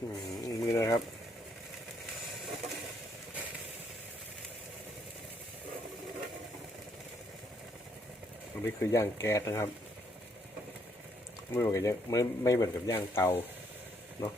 อืมมือนะครับอันนี้คือย่างแก๊สนะครับ ไม่เหมือนกับย่างไม่ไม่เหมือนกับย่างเตาเนาะ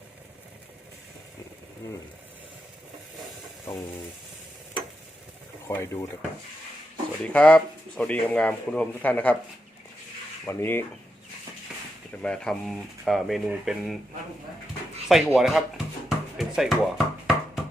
ต้องคอยดูนะครับ สวัสดีครับ สวัสดีงามๆคุณผู้ชมทุกท่านนะครับ วันนี้จะมาทำเมนูเป็น ไส้หัวนะครับ เป็นไส้หัว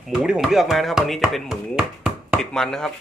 หมูที่ผมเลือกมานะครับวันนี้จะเป็นหมูติดมันนะครับ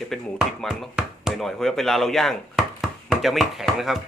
จะเป็นหมูติดมันเนาะหน่อยๆเพราะว่าเวลาเราย่าง มันจะไม่แข็งนะครับ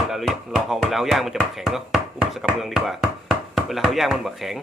เวลาเราเราเอาเวลาเราย่างมันจะแข็งเนาะอุปสรรคเมืองดีกว่า เวลาเราย่างมันแบบแข็ง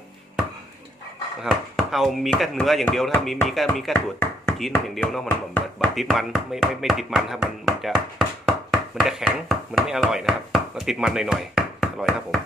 นะครับเอามีแค่เนื้ออย่างเดียวนะครับ มีมีแค่มีแค่ตัวชิ้นอย่างเดียวเนาะมันแบบแบบติดมันไม่ไม่ไม่ติดมันครับมันมันจะมันจะแข็งมันไม่อร่อยนะครับมันติดมันหน่อยๆอร่อยครับผม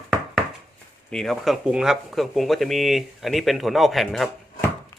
นี่นะครับเครื่องปรุงนะครับ เครื่องปรุงก็จะมีอันนี้เป็นถั่วเน่าแผ่นนะครับ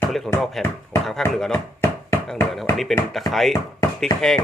เขาเรียกถั่วเน่าแผ่นของทางภาคเหนือเนาะภาคเหนือนะครับ อันนี้เป็นตะไคร้พริกแห้ง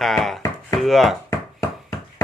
ข่าเกลือ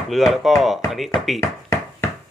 เกลือแล้วก็อันนี้กะปิ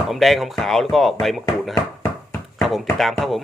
หอมแดงหอมขาวแล้วก็ใบมะกรูดนะครับ ครับผมติดตามครับผม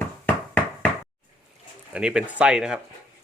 อันนี้เป็นไส้นะครับ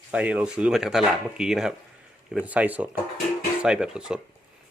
ไส้ที่เราซื้อมาจากตลาดเมื่อกี้นะครับนี่เป็นไส้สดเนาะไส้แบบสด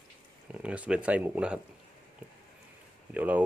ๆนี่เป็นไส้หมูนะครับ เดี๋ยวเรา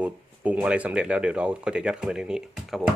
ปรุงอะไรสำเร็จแล้วเดี๋ยวเราก็จะยัดเข้าไปในนี้ครับผม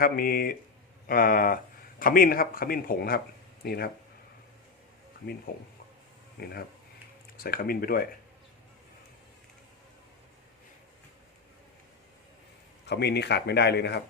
นะครับ มีขมิ้นนะครับขมิ้นผงนะครับ นี่นะครับขมิ้นผงนี่นะครับ ใส่ขมิ้นไปด้วยขมิ้นนี่ขาดไม่ได้เลยนะครับ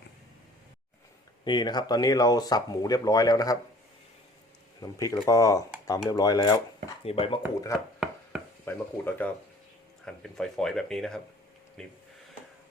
นี่นะครับ ตอนนี้เราสับหมูเรียบร้อยแล้วนะครับน้ำพริกแล้วก็ตำเรียบร้อยแล้วนี่ใบมะกรูดนะครับ ใบมะกรูดเราจะหั่นเป็นฝอยๆแบบนี้นะครับนี่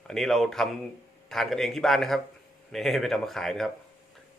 อันนี้เราทำทานกันเองที่บ้านนะครับ ไม่ให้ไปทำมาขายนะครับ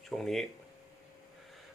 ช่วงนี้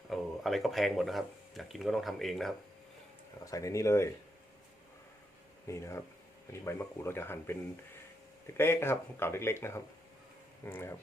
เอออะไรก็แพงหมดนะครับ อยากกินก็ต้องทำเองนะครับ ใส่ในนี้เลย นี่นะครับอันนี้ใบมะกรูดเราจะหั่นเป็นเล็กๆนะครับเต่าเล็ก ๆ นะครับนะครับ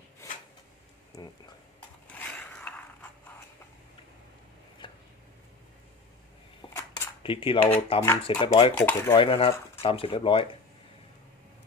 พริกที่เราตำเสร็จเรียบร้อยโขกเรียบร้อยนะครับตำเสร็จเรียบร้อย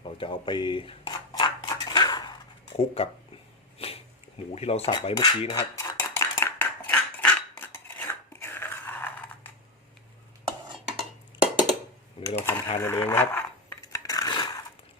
เราจะเอาไปคลุกกับ ที่เราสับไว้เมื่อกี้นะครับ เดี๋ยวเราทำทานกันเองนะครับ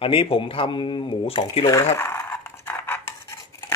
อันนี้ผมทำหมูสองกิโลนะครับ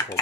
ผม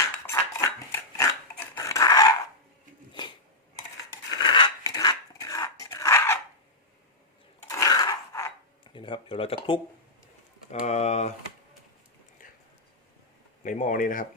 นี่นะครับ เดี๋ยวเราจะคลุกในหม้อนี้นะครับ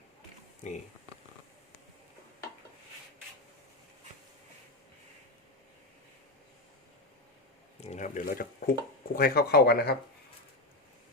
นี่ นี่ครับ เดี๋ยวเราจะคลุกคลุกให้เข้าๆกันนะครับ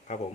ครับผม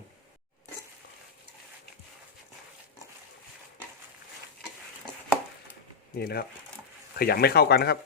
นี่นะครับ ขยำไม่เข้ากันนะครับ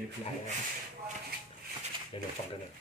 นี่คืออะไรครับเดี๋ยวเดี๋ยวฟังกันหน่อย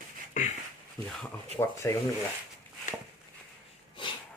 เดี๋ยวเอาขวดใส่ก็มีละ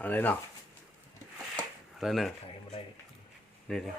อะไรเนาะอะไรเนอะถ่ายให้มาได้เดี๋ยวเดี๋ยว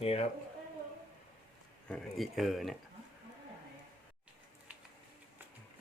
นี่นะครับเอออีเออเนี่ย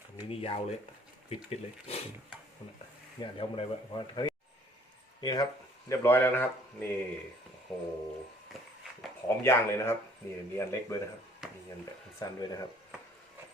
คำนี้นี่ยาวเลย ปิดปิดเลยเนี่ยเดี๋ยวมาอะไรวะเพราะคราวนี้นี่นะครับ เรียบร้อยแล้วนะครับ นี่โอ้โหพร้อมย่างเลยนะครับ นี่มีอันเล็กด้วยนะครับ มีอันแบบสั้นด้วยนะครับ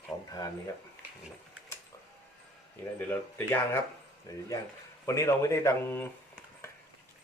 พร้อมทานนี่ครับนี่นะเดี๋ยวเราจะย่างครับเดี๋ยวจะย่าง วันนี้เราไม่ได้ดัง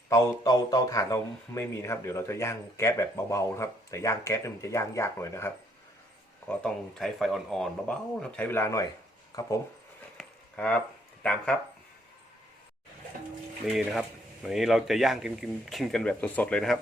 เตาเตาเตาถ่านเราไม่มีนะครับ เดี๋ยวเราจะย่างแก๊สแบบเบาๆนะครับ แต่ย่างแก๊สมันจะย่างยากหน่อยนะครับ ก็ต้องใช้ไฟอ่อนๆเบาๆนะครับใช้เวลาหน่อยครับผมครับติดตามครับ นี่นะครับวันนี้เราจะย่างกินกินกินกันแบบสดๆเลยนะครับ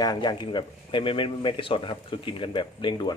ย่างย่างกินแบบไม่ไม่ไม่ไม่ได้สดนะครับ คือกินกันแบบเร่งด่วน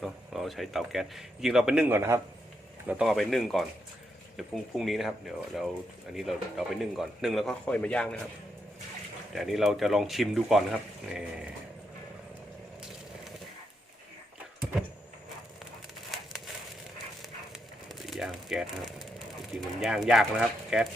เนาะเราใช้เตาแก๊สจริงเราไปนึ่งก่อนนะครับ เราต้องเอาไปนึ่งก่อนเดี๋ยวพรุ่งพรุ่งนี้นะครับเดี๋ยวเราอันนี้เราเราไปนึ่งก่อนนึ่งแล้วก็ค่อยมาย่างนะครับแต่อันนี้เราจะลองชิมดูก่อนนะครับนี่ย่างแก๊สนะครับจริงมันย่างยากนะครับ แก๊ส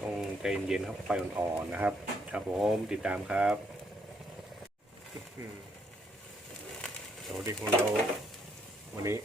ต้องใจเย็นๆครับไฟอ่อนๆนะครับ ครับผมติดตามครับ สวัสดีของเราวันนี้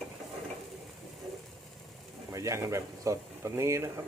มาย่างกันแบบสดตอนนี้นะครับ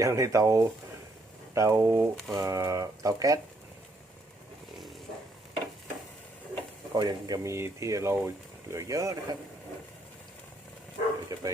ย่างในเตาเตาเอ่อเตาแก๊สก็ยังจะมีที่เราเหลือเยอะนะครับเดี๋ยวจะไป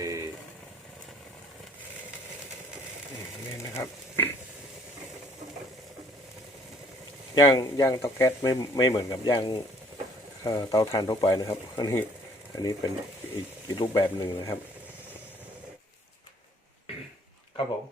นี่นะครับย่างย่างเตาแก๊สไม่ไม่เหมือนกับย่าง เตาถ่านทั่วไปนะครับอันนี้อันนี้เป็นอีกอีกรูปแบบหนึ่งนะครับ ครับผม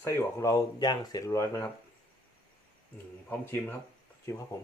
ไส้หยวของเราย่างเสร็จร้อยนะครับพร้อมชิมครับ ชิมครับผม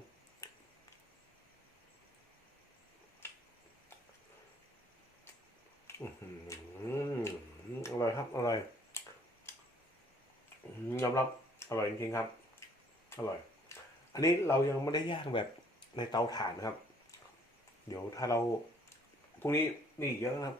อร่อยครับอร่อยยอมรับอร่อยจริงๆครับ อร่อย อันนี้เรายังไม่ได้ย่างแบบ ในเตาถ่านนะครับ เดี๋ยวถ้าเราพรุ่งนี้นี่เยอะนะครับ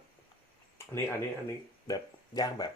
อันนี้อันนี้อันนี้แบบย่างแบบ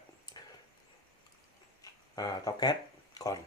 อ่าเตาแก๊สก่อน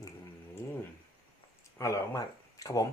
อืมอร่อยมากครับผม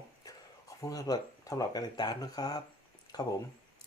ขอบคุณสำหรับสำหรับการติดตามนะครับ ครับผม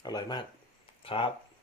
อร่อยมากครับ